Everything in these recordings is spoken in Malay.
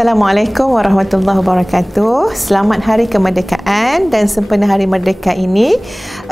Assalamualaikum warahmatullahi wabarakatuh. Selamat Hari Kemerdekaan dan sempena Hari Merdeka ini,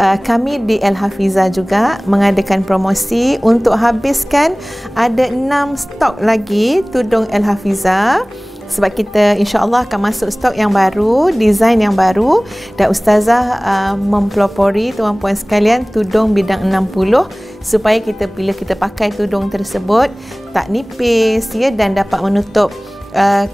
uh, kami di El Hafiza juga mengadakan promosi untuk habiskan ada enam stok lagi tudung El Hafiza sebab kita insya-Allah akan masuk stok yang baru, desain yang baru dan ustazah uh, mempelopori tuan-puan sekalian tudung bidang 60 supaya kita bila kita pakai tudung tersebut tak nipis ya dan dapat menutup Uh,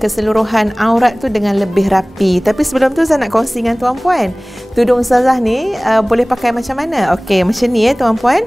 keseluruhan aurat tu dengan lebih rapi. Tapi sebelum tu saya nak kongsi dengan tuan-puan. Tudung ustazah ni uh, boleh pakai macam mana? Okey, macam ni ya tuan-puan.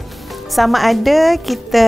Sama ada kita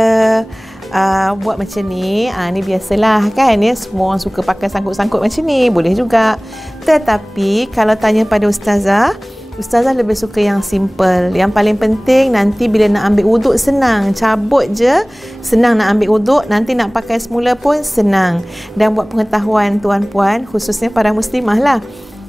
uh, buat macam ni, ah uh, ni biasalah kan ya. Semua orang suka pakai sangkut-sangkut macam ni, boleh juga. Tetapi kalau tanya pada ustazah, Ustazah lebih suka yang simple. Yang paling penting nanti bila nak ambil wuduk senang. Cabut je, senang nak ambil wuduk. Nanti nak pakai semula pun senang. Dan buat pengetahuan tuan-puan, khususnya para muslimah lah.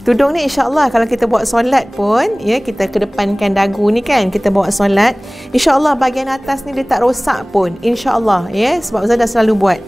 Tudung ni insya-Allah kalau kita buat solat pun ya kita kedepankan dagu ni kan kita buat solat insya-Allah bahagian atas ni dia tak rosak pun insya-Allah ya sebab Ustaz dah selalu buat.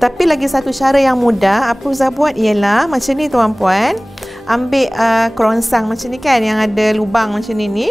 Tapi lagi satu cara yang mudah apa Ustaz buat ialah macam ni tuan-puan ambil uh, kerongsang macam ni kan yang ada lubang macam ni ni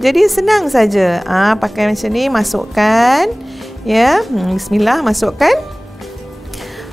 jadi senang saja uh, pakai macam ni masukkan ya hmm, bismillah masukkan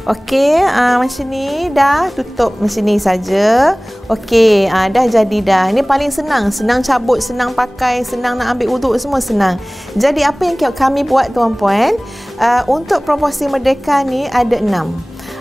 Okey, uh, macam ni dah tutup macam ni saja. Okey, uh, dah jadi dah. Ini paling senang, senang cabut, senang pakai, senang nak ambil uduk semua senang. Jadi apa yang kami buat tuan-puan, uh, untuk promosi merdeka ni ada enam.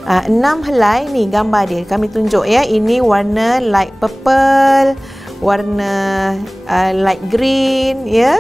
Uh, enam helai ni gambar dia. Kami tunjuk ya. Ini warna light purple warna uh, light green ya.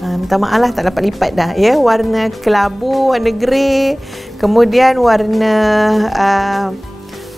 Uh, minta maaf lah tak dapat lipat dah ya. Warna kelabu warna grey. Kemudian warna uh,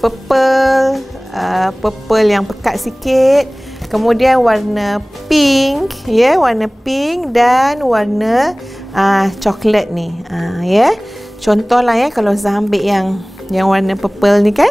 purple uh, purple yang pekat sikit. Kemudian warna pink ya. Warna pink dan warna uh, coklat ni uh, ya. Contohlah ya kalau saya ambil yang yang warna purple ni kan?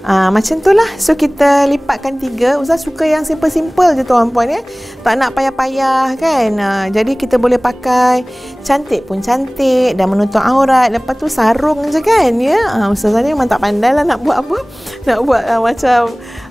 Aa, macam tu lah. So kita lipatkan tiga. Ustaz suka yang simple-simple je tuan puan ya. Tak nak payah-payah kan? Aa, Jadi kita boleh pakai Cantik pun cantik Dan menutup aurat. Lepas tu sarung je kan ya? Aa, Ustaz ni memang tak pandai lah nak buat apa. Nak buat aa, macam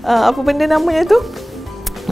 aa, Apa benda namanya tu?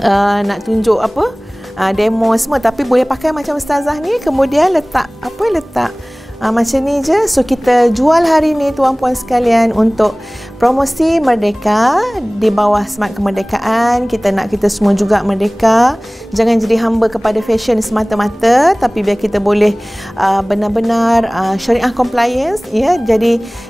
Aa, Nak tunjuk apa? Aa, Demo semua. Tapi boleh pakai macam ustazah ni Kemudian letak Apa letak Uh, macam ni je. So kita jual hari ni tuan-puan sekalian untuk promosi merdeka. Di bawah semat kemerdekaan kita nak kita semua juga merdeka. Jangan jadi hamba kepada fashion semata-mata tapi biar kita boleh uh, benar-benar uh, syariah compliance ya. Jadi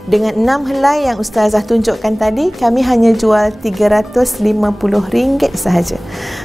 dengan enam helai yang ustazah tunjukkan tadi kami hanya jual RM350 sahaja.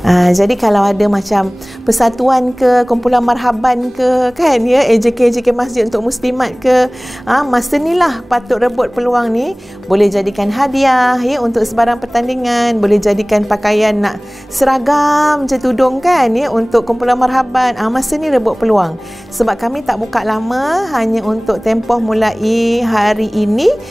Uh, jadi kalau ada macam persatuan ke kumpulan marhaban ke kan ya AJK AJK masjid untuk muslimat ke uh, masa ni lah patut rebut peluang ni boleh jadi jadikan hadiah ya untuk sebarang pertandingan. Boleh jadikan pakaian nak seragam je tudung kan ya untuk kumpulan marhaban. Ah, masa ni rebut peluang. Sebab kami tak buka lama hanya untuk tempoh mulai hari ini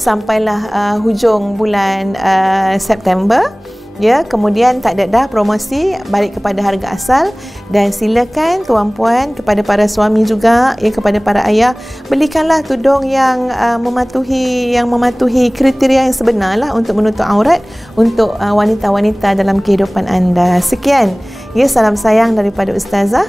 sampailah uh, hujung bulan uh, September ya kemudian tak ada dah promosi balik kepada harga asal dan silakan tuan-puan kepada para suami juga ya kepada para ayah belikanlah tudung yang uh, mematuhi yang mematuhi kriteria yang sebenar lah untuk menutup aurat untuk uh, wanita-wanita dalam kehidupan anda. Sekian. Ya salam sayang daripada ustazah.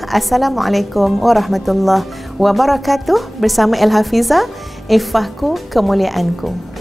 Assalamualaikum warahmatullahi wabarakatuh. Bersama El Hafiza ifahku kemuliaanku